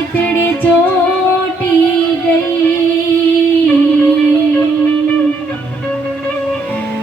ચિતડે ચોટી ગઈ.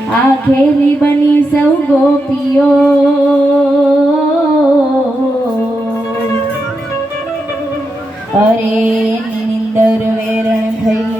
આખેલી બની સૌ ગોપીઓ. વેરણ થઈ.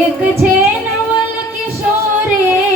એક છે નવલ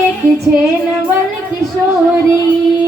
એક છે નવલ કિશોરી.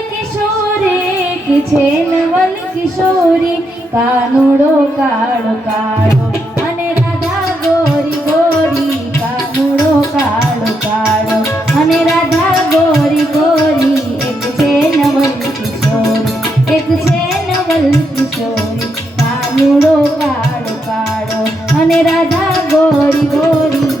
એક છે નવલ કિશોરી, કાનુડો કાળો કાળો અને રાધા ગોરી ગોરી, કાનુડો કાળો કાળો અને રાધા ગોરી ગોરી, એક છે નવલ કિશોરી, એક છે નવલ કિશોરી, કાનુડો કાળો કાળો અને રાધા ગોરી ગોરી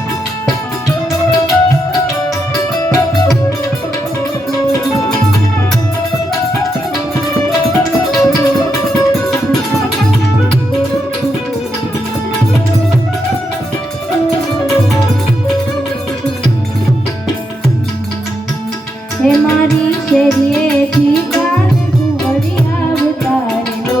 છે મારી શેરીએથી કાન કુંવરી આવતાર લો.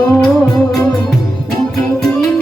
ઊંઘેથી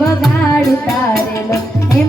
વગાડ તારેલો હે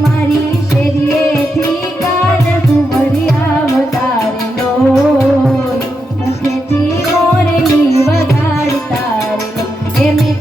શેરીએથી કાન કુંવરી આવતાર લો. ઊંઘેથી મોરલી વગાડ તારેલો એ મેં